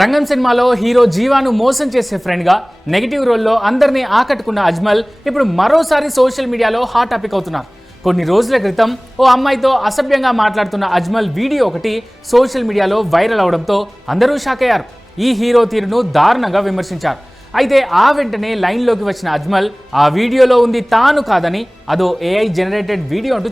రంగం సినిమాలో హీరో జీవాను మోసం చేసే ఫ్రెండ్గా నెగిటివ్ రోల్లో అందరినీ ఆకట్టుకున్న అజ్మల్ ఇప్పుడు మరోసారి సోషల్ మీడియాలో హాట్ టాపిక్ అవుతున్నారు. కొన్ని రోజుల క్రితం ఓ అమ్మాయితో అసభ్యంగా మాట్లాడుతున్న అజ్మల్ వీడియో ఒకటి సోషల్ మీడియాలో వైరల్ అవడంతో అందరూ షాక్ అయ్యారు. ఈ హీరో తీరును దారుణంగా విమర్శించారు. అయితే ఆ వెంటనే లైన్లోకి వచ్చిన అజ్మల్ ఆ వీడియోలో ఉంది తాను కాదని అదో ఏఐ జనరేటెడ్ వీడియో అంటూ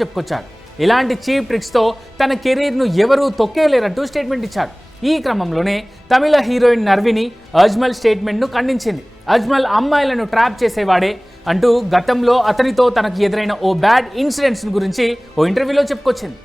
చెప్పుకొచ్చాడు ఇలాంటి చీప్ ట్రిక్స్తో తన కెరీర్ను ఎవరూ తొక్కేయలేరంటూ స్టేట్మెంట్ ఇచ్చాడు ఈ క్రమంలోనే తమిళ హీరోయిన్ నర్విని అజ్మల్ స్టేట్మెంట్ను ఖండించింది. అజ్మల్ అమ్మాయిలను ట్రాప్ చేసేవాడే అంటూ గతంలో అతనితో తనకు ఎదురైన ఓ బ్యాడ్ ఇన్సిడెంట్స్ గురించి ఓ ఇంటర్వ్యూలో చెప్పుకొచ్చింది.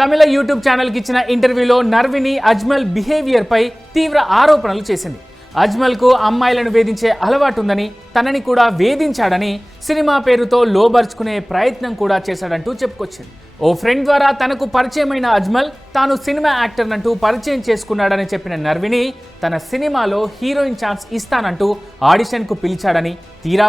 తమిళ యూట్యూబ్ ఛానల్కి ఇచ్చిన ఇంటర్వ్యూలో నర్విని అజ్మల్ బిహేవియర్పై తీవ్ర ఆరోపణలు చేసింది. అజ్మల్కు అమ్మాయిలను వేధించే అలవాటు ఉందని తనని కూడా వేధించాడని సినిమా పేరుతో లోబర్చుకునే ప్రయత్నం కూడా చేశాడంటూ చెప్పుకొచ్చింది. ఓ ఫ్రెండ్ ద్వారా తనకు పరిచయమైన అజ్మల్ తాను సినిమా యాక్టర్ అంటూ పరిచయం చేసుకున్నాడని చెప్పిన నర్విని తన సినిమాలో హీరోయిన్ ఛాన్స్ ఇస్తానంటూ ఆడిషన్కు పిలిచాడని తీరా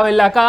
వెళ్ళాక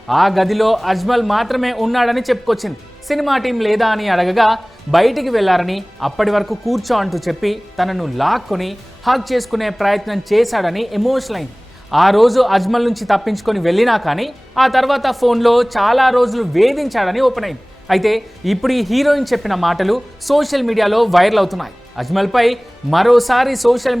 ఆ గదిలో అజ్మల్ మాత్రమే ఉన్నాడని చెప్పుకొచ్చింది. సినిమా టీం లేదా అని అడగగా బయటికి వెళ్ళారని అప్పటి వరకు కూర్చో అంటూ చెప్పి తనను లాక్కొని హక్ చేసుకునే ప్రయత్నం చేశాడని ఎమోషనల్ అయింది. ఆ రోజు అజ్మల్ నుంచి తప్పించుకొని వెళ్ళినా కానీ ఆ తర్వాత ఫోన్లో చాలా రోజులు వేధించాడని ఓపెన్ అయింది. అయితే ఇప్పుడు ఈ హీరోయిన్ చెప్పిన మాటలు సోషల్ మీడియాలో వైరల్ అవుతున్నాయి. అజ్మల్పై మరోసారి సోషల్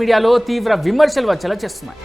మీడియాలో తీవ్ర విమర్శలు వచ్చేలా చేస్తున్నాయి.